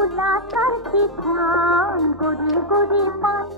फुलासारखी छान गोरी गोरी पान.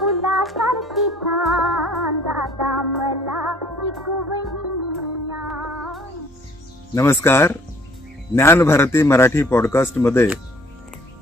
फुलासारखी छान दादा मला एक नमस्कार. ज्ञान भारती मराठी पॉडकास्टमध्ये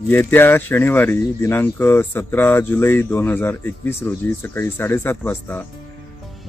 येत्या शनिवारी दिनांक सतरा जुलै दोन हजार एकवीस रोजी सकाळी साडेसात वाजता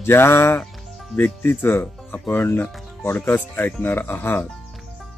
ज्या व्यक्तीचं आपण पॉडकास्ट ऐकणार आहात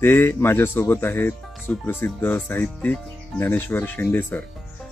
ते माझ्यासोबत आहेत सुप्रसिद्ध साहित्यिक ज्ञानेश्वर शेंडे सर.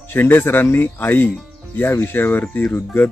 शेंडे सरांनी आई या विषयावरती रुद्गत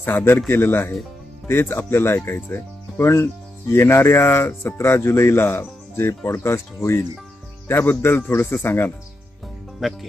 सादर केलेलं आहे तेच आपल्याला ऐकायचंय. पण येणाऱ्या सतरा जुलैला जे पॉडकास्ट होईल त्याबद्दल थोडस सांगा ना. नक्की.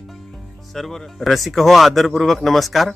सर्व रसिक हो आदरपूर्वक नमस्कार.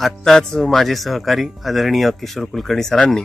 आत्ताच माझे सहकारी आदरणीय किशोर कुलकर्णी सरांनी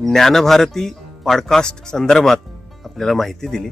ज्ञानभारती पॉडकास्ट संदर्भात आपल्याला माहिती दिली.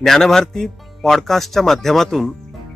ज्ञानभारती पॉडकास्टच्या माध्यमातून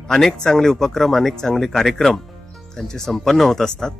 अनेक चांगले उपक्रम अनेक चांगले कार्यक्रम त्यांचे संपन्न होत असतात.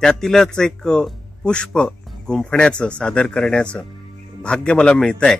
त्यातीलच एक पुष्प गुंफण्याचं सादर करण्याचं भाग्य मला मिळत आहे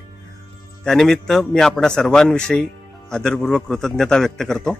त्यानिमित्त मी आपणा सर्वांविषयी आदरपूर्वक कृतज्ञता व्यक्त करतो.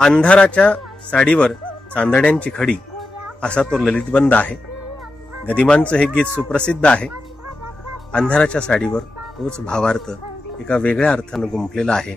अंधाराच्या साडीवर चांदण्यांची खडी असा तो ललितबंद आहे. गदिमांचं हे गीत सुप्रसिद्ध आहे. अंधाराच्या साडीवर तोच भावार्थ एका वेगळ्या अर्थानं गुंफलेलं आहे.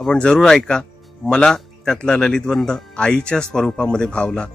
आपण जरूर ऐका मला त्यातला ललितबंध आईच्या स्वरूपामध्ये भावला.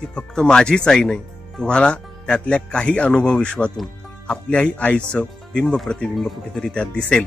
ती फक्त माझीच आई नाही तुम्हाला त्यातल्या काही अनुभव विश्वातून आपल्याही आईचं बिंब प्रतिबिंब कुठेतरी त्यात दिसेल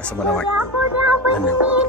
असं मला वाटतं. धन्यवाद.